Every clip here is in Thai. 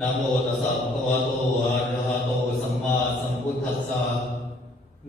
นะโมตัสสะภะคะวะโตอะระหะโตสัมมาสัมพุทธัสสะ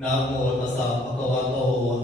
นะโมตัสสะภะคะวะโต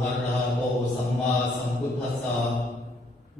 อะระหะโตสัมมาสัมพุทธัสสะ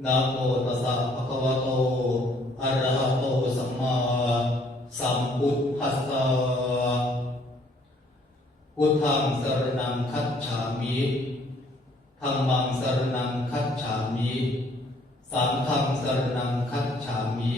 นะโมตัสสะภะคะวะโตอะระหะโตสัมมาสัมพุทธัสสะพุทธังสรณังคัจฉามิธัมมังสรณังคัจฉามิ สังฆังสรณังคัจฉามิ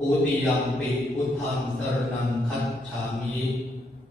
ทุติยัมปิพุทธังสรณังคัจฉามิ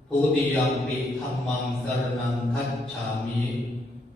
ทุติยัมปิธัมมังสรณังคัจฉามิ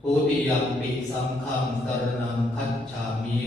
ทุติยัมปิสังฆังสรณังคัจฉามิ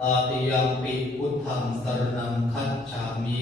ตาติยัมปิพุทธังสรณังคัจฉามิ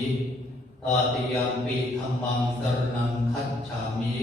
ตาติยัมปิธัมมังสรณังคัจฉามิ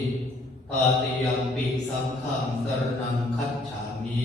ตาติยัมปิสังฆังสรณังคัจฉามิ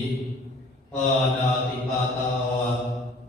ปานาติปาตา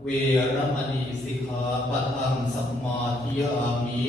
เวรมณีสิกขาปะทังสัมมาทิยามิ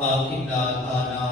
อาทินาทานา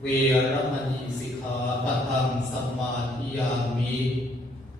เวรมณีสิกขาปะทังสัมมาทิยามิ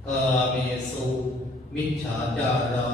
กาเมสุมิจฉาจารา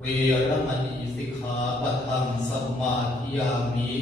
เวรมณีสิกขาปะทังสัมมาทิยามิ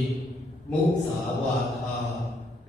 มุสาวาทา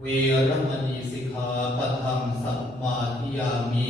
เวรมณีสิกขาปะทังสัมมาทิยามิ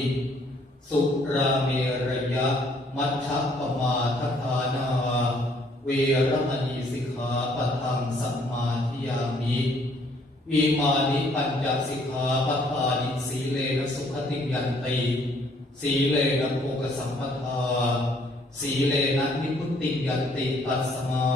สุราเมรยะ มัชฌะปมาทฐานา เวรมณีสิกขาปะทังสัมมาทิยามิวิมานิปัญจสิกขาปทานิสีเลนะสุขติยันติสีเลนะโภกสัมปทา สีเลนะนิพุตติยันติตัสสมา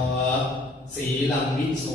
สีลังวิโส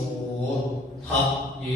ทัพเย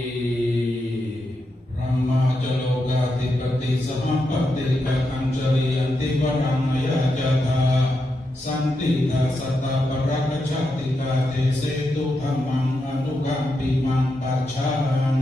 Santi Dasata Parakachati Kate Setu Dhammang Anukampi Mang Pacharang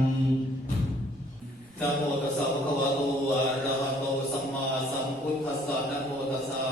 นะโมตัสสะภะคะวะโตอะระหะโตสัมมาสัมพุทธัสสะนะโมตัสสะ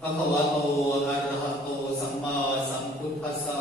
ภะคะวะโตอะระหะโตสัมมาสัมพุทธัสสะ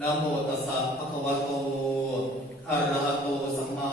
นะโมตัสสะภะคะวะโตอะระหะโตสัมมา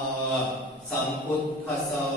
สัมพุทธัสสะ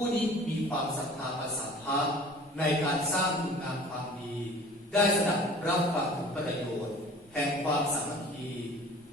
ผู้นี้มีความศรัทธาประสาทะในการสร้างคุณงามความดี ได้สดับรับฟังถึงประโยชน์แห่งความสามัคคี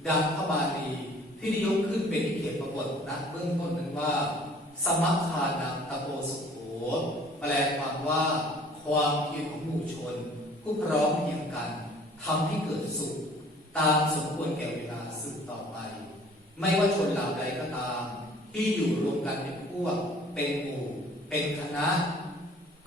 ดังพระบาลีที่ได้ยกขึ้นเป็นเขียนปรากฏณเบื้องต้นนั้นว่า สมัคคานังตะโพสุโขแปลความว่า ความเพียรของหมู่ชนผู้พร้อมเพียงกันทำให้เกิดสุข ตามสมควรแก่เวลาสืบต่อไป ไม่ว่าชนเหล่าใดก็ตาม ที่อยู่รวมกันเป็นพวก เป็นหมู่ เป็นคณะ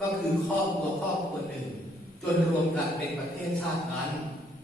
ก็คือครอบครัวครอบครัวหนึ่ง จนรวมกันเป็นประเทศชาตินั้น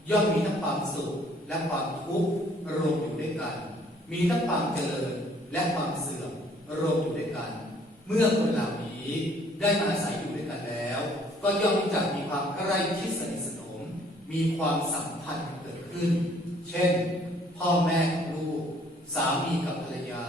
ย่อมมีทั้งความสุขและความทุกข์รวมอยู่ด้วยกัน มีทั้งความเจริญและความเสื่อมรวมอยู่ด้วยกัน เมื่อคนเหล่านี้ได้มาอาศัยอยู่ด้วยกันแล้ว ก็ย่อมจะมีความใกล้ชิดสนิทสนม มีความสัมพันธ์เกิดขึ้น เช่น พ่อแม่กับลูก สามีกับภรรยา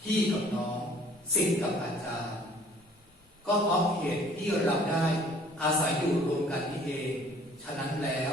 พี่กับน้อง ศิษย์กับอาจารย์ ก็เพราะเหตุที่เราได้อาศัยอยู่รวมกันนี่เอง ฉะนั้นแล้ว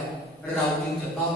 เราจึงจะต้อง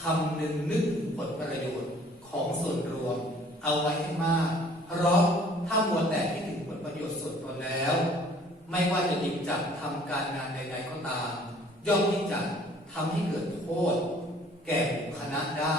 คำนึงนึกถึงผลประโยชน์ของส่วนรวม เอาไว้ให้มาก เพราะถ้ามัวแต่คิดถึงผลประโยชน์ส่วนตนแล้ว ไม่ว่าจะหยิบจับทำการงานใด ๆ ก็ตาม ย่อมที่จะทำให้เกิดโทษ แก่หมู่คณะได้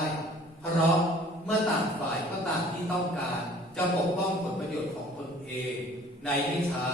เพราะเมื่อต่างฝ่ายก็ต่างที่ต้องการจะปกป้องผลประโยชน์ของ เองในไม่ช้า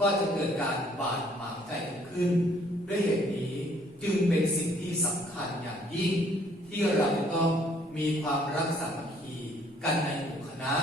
ก็จะเกิดการบาดหมางใจกันขึ้น ด้วยเหตุนี้จึงเป็นสิ่งที่สำคัญอย่างยิ่ง ที่เราต้องมีความรักสามัคคีกันในหมู่คณะ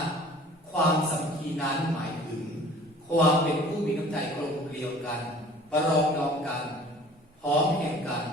ความสามัคคีนั้นหมายถึง ความเป็นผู้มีน้ำใจกลมเกลียวกัน ประรองดองกัน พร้อมเพรียงกัน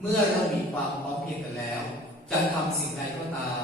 เมื่อเรามีความพร้อมเพรียงกันแล้ว จะทำสิ่งใดก็ตาม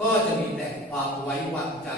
ก็จะมีแต่ความไว้วางใจ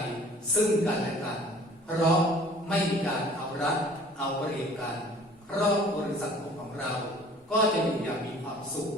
ซึ่งกันและกัน เพราะไม่มีการเอารัดเอาเปรียบกันครอบครัวหรือสังของเรา ก็จะอยู่อย่างมีความสุข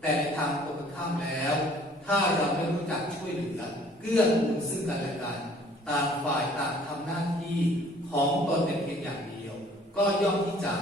แต่ในทางตรงข้ามแล้ว ถ้าเราไม่รู้จักช่วยเหลือเกื้อกูลซึ่งกันและกันต่างฝ่ายต่างทำหน้าที่ของตนเป็นเพียงอย่างเดียว ก็ย่อมที่จะ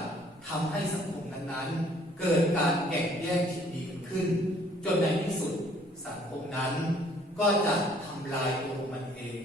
ทำให้สังคมนั้นๆ เกิดการแก่งแย่งชิงดีกันขึ้น จนในที่สุดสังคมนั้น ก็จะทำลายตัวมันเอง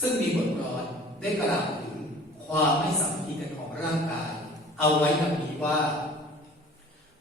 ซึ่งมีบทกลอน ได้กล่าวถึงความไม่สามัคคีกันของร่างกาย เอาไว้ดังนี้ว่า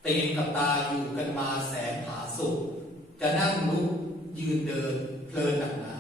ตีนกับตาอยู่กันมาแสนผาสุข จะนั่งลุกยืนเดินเพลินหนักหนา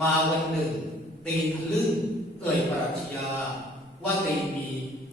มาวันหนึ่งตีนทะลึ่งเอ่ยปรัชญาว่าตีนมี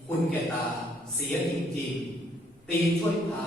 คุณแก่ตาเสียจริงๆ ตีนช่วยพา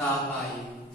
ตาไป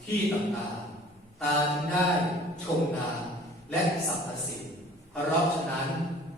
ที่ต่างๆ ตาจึงได้ชมนาและสรรพสิ่งเพราะฉะนั้น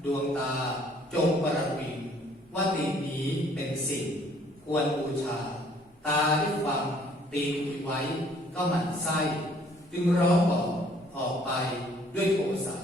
ดวงตาจงประวิงว่าตีนี้เป็นสิ่ง ควรบูชา ตาได้ฟังตีนคุยไว้ ก็หมั่นไส้ จึงร้องบอกออกไปด้วยโทสา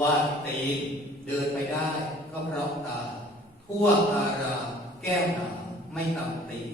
ว่าตีนเดินไปได้ก็เพราะตา ทั่วอาราแก้วหนาไม่ต่ำตีน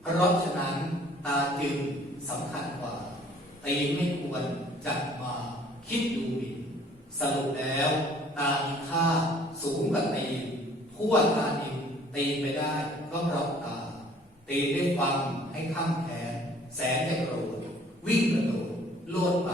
เพราะฉะนั้นตาจึงสำคัญกว่า ตีนไม่ควรจัดมาคิดดูหมิ่นสรุปแล้ว ตามีค่าสูงกว่าตีนทั่วตาดินตีนไปได้ก็เพราะตา ตีนด้ฟังให้ข้ามแขนแสนจะโกรธวิ่งกระโดดโลดไป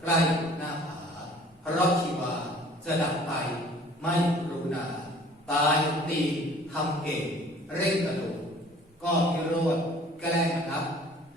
ใกล้หน้าผาเพราะชีวาจะดับไปไม่รู้นาตายตีทำเก่งกระโดด ก็พิโรธแกล้งนะครับ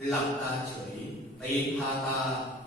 หลับตาเฉย ตีนพาตา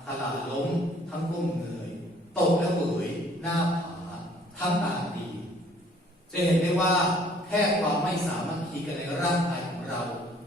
ขลาล้ม ทั้งก้มเงยตกแล้วเบื่อยหน้าผาทั้งตาดี จะเห็นได้ว่าแค่ความไม่สามัคคีกันในร่างกายของเรา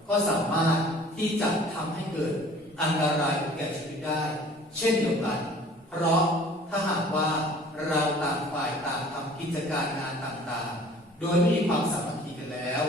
ก็สามารถที่จะทำให้เกิดอันตรายแก่ชีวิตได้ เช่นเดียวกัน เพราะถ้าหากว่าเราต่างฝ่ายต่างทำกิจการงานต่างๆ โดยไม่มีความสามัคคีกันแล้ว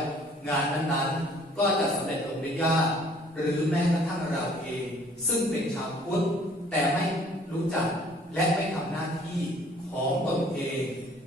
งานนั้นๆก็จะสำเร็จลงได้ยากหรือแม้กระทั่งเราเอง ซึ่งเป็นชาวพุทธแต่ไม่รู้จักและไม่ทำหน้าที่ของตนเอง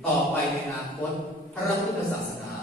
ต่อไปในอนาคต ระพุทธศาสนา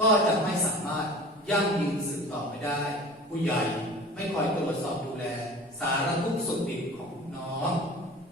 ก็จะไม่สามารถยั่งยืนสืบต่อไปได้ ผู้ใหญ่ไม่คอยตรวจสอบดูแล สารทุกข์สุขดิบของน้อง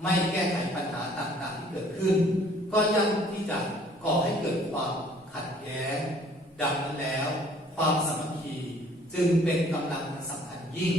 ไม่แก้ไขปัญหาต่างๆที่เกิดขึ้น ก็ย่อมที่จะก่อให้เกิดความขัดแย้ง ดังนั้นแล้ว ความสามัคคีจึงเป็นกำลังสำคัญยิ่ง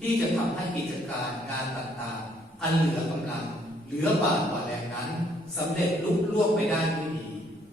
ที่จะทำให้กิจการงานต่างๆ อันเหลือกำลัง เหลือบากกว่าแรงนั้นสำเร็จลุกล่วงไปได้ด้วยดี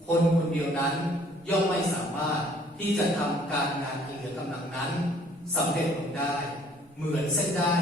คนคนเดียวนั้นย่อมไม่สามารถที่จะทำการงานที่เหลือกำลังนั้นสำเร็จลงได้ เหมือนเส้นได้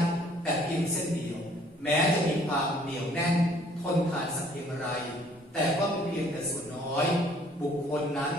แต่เพียงเส้นเดียว แม้จะมีความเหนียวแน่น ทนทานสักเพียงไร แต่ก็เป็นเพียงแต่ส่วนน้อย บุคคลนั้น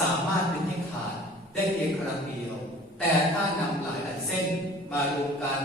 สามารถดึงให้ขาดได้เพียงครั้งเดียว แต่ถ้านำหลายหลายเส้นมารวมกัน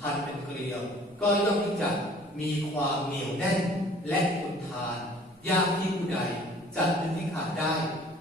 พันเป็นเกลียว ก็ย่อมที่จะมีความเหนียวแน่นและทนทาน ยากที่ผู้ใด จะดึงให้ขาดได้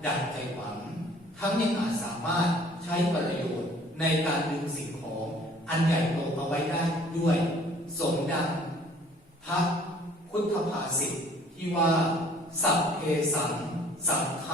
ดั่งใจหวัง ทั้งยังอาจสามารถใช้ประโยชน์ในการดึงสิ่งของอันใหญ่โตมาไว้ได้ด้วยสมดังพระพุทธภาษิตที่ว่า สัพเพสังสังฆ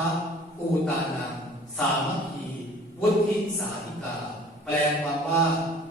ปูตานังสามัคคีวุฒิสาธิกา แปลความว่า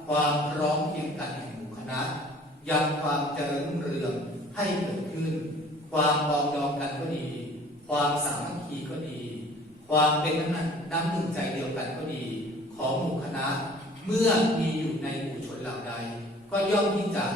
ความร้อมเพียงกันแห่งหมู่คณะยังความเจริญเรืองให้เกิดขึ้น ความปองดองกันก็ดี ความสามัคคีก็ดี ความเป็นน้ำหนักน้ำหนึ่งใจเดียวกันก็ดี ของหมู่คณะ เมื่อมีอยู่ในหมู่ชนเหล่าใด ก็ย่อมที่จะ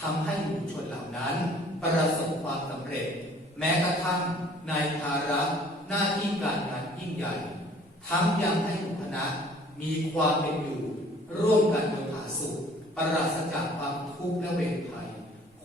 ทำให้หมู่ชนเหล่านั้น ประสบความสำเร็จ แม้กระทั่งในภาระหน้าที่การงานยิ่งใหญ่ ทั้งยังให้หมู่คณะ มีความเป็นอยู่ ร่วมกันโดยผาสุขปราศจากความทุกข์และเวรภัย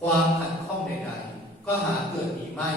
ความขัดข้องใดๆ ก็หาเกิดมีไม่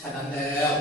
ฉะนั้นแล้ว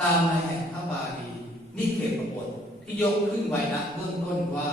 ตามในแห่งพระบาลีนิเขปบทที่ยกขึ้นไว้ณเบื้องต้นว่า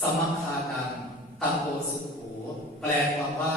สมัคคานังตัโปสุโขแปลความว่า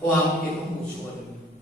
ความเพียรของหมู่ชน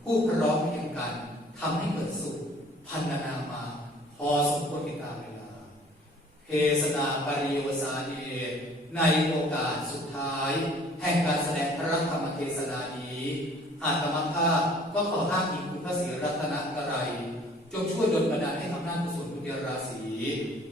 ผู้พร้อมเพียงกันทำให้เกิดสุขพันนามา พอสมควรแก่กาลเวลาเทศนาปริโยสาเนในโอ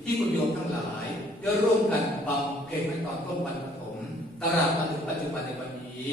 ที่คุณโยมทั้งหลายได้ร่วมกันบำเพ็ญในตอนต้นวันปฐมตลาดมาถึงปัจจุบันในวันนี้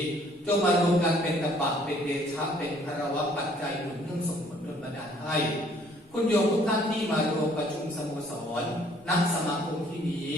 จงมารวมกันเป็นตบะเป็นเดชะเป็นคารวะปัจจัยหนุนเรื่องส่งผลดลบันดาลให้ คุณโยมทุกท่านที่มารวมประชุมสโมสรนักสมาคมที่นี้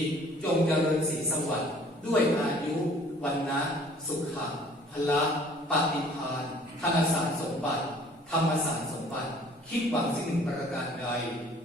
จงเจริญสีสวัสดิ์ด้วยอายุวันนะสุขะพละปฏิภาณธนสารสมบัติ ธรรมสารส คิดหวังสิ่งหนึ่งประการใด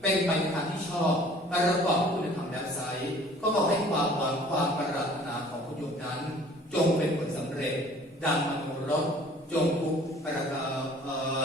เป็นไปในทางที่ชอบประกอบคุณธรรมแล้วไซก็ขอให้ความหวังความปรารถนาของคุณโยมนั้น จงเป็นผลสำเร็จ ดังมโนรสจงทุกประกา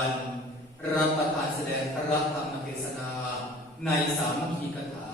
รรับประทานแสดงพระธรรมเทศนา ในสามัคคีกถา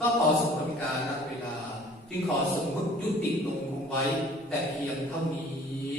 ก็พอสมควรการรับเวลา จึงขอสมมติยุติลงคงไว้ แต่เพียงเท่านี้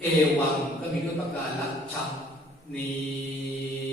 เอวังก็มีด้วยประการละฉับนี้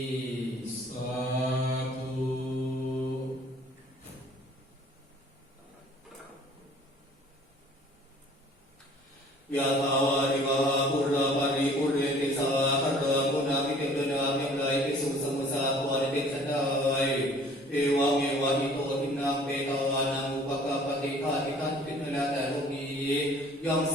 เอวั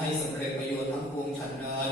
ให้สำเร็จประโยชน์ทั้งปวงฉันนั้น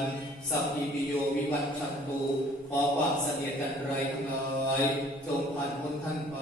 สัพพิปิโยวิวัตชันตุขอความเสนียดกันไรทั้งหลายจงผ่านพ้นท่านไป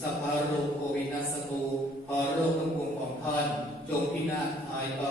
สัพพโรคโควินัสตุขอโรคทั้งปวงของท่าน จงพินาศหายไป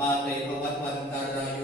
มาเตภวัตวันตาราย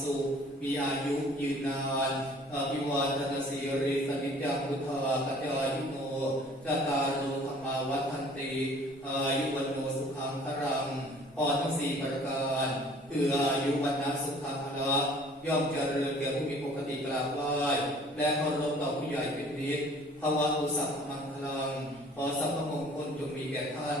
และเคารพต่อผู้ใหญ่เป็นนิดภาวะตุสัพมังคลัง ขอสัพพมงคลจงมีแก่ท่าน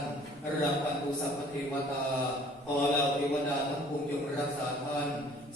รับปันตุสัพพเทวตา ขอเหล่าเทวดาทั้งปวงจงรักษาท่าน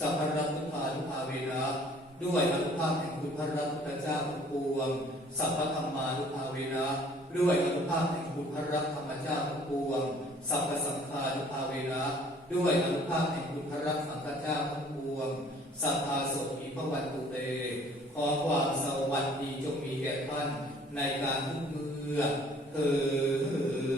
สัพพรัตตุภาทุภาเวนะด้วยอนุภาพแห่งคุณพระรัตนเจ้าทั้งปวง สัพพธรรมานุภาเวนะด้วยอนุภาพแห่งคุณพระรัตธรรมเจ้าทั้งปวง สัพพสังฆานุภาเวนะด้วยอนุภาพแห่งคุณพระรัตสังฆเจ้าทั้ง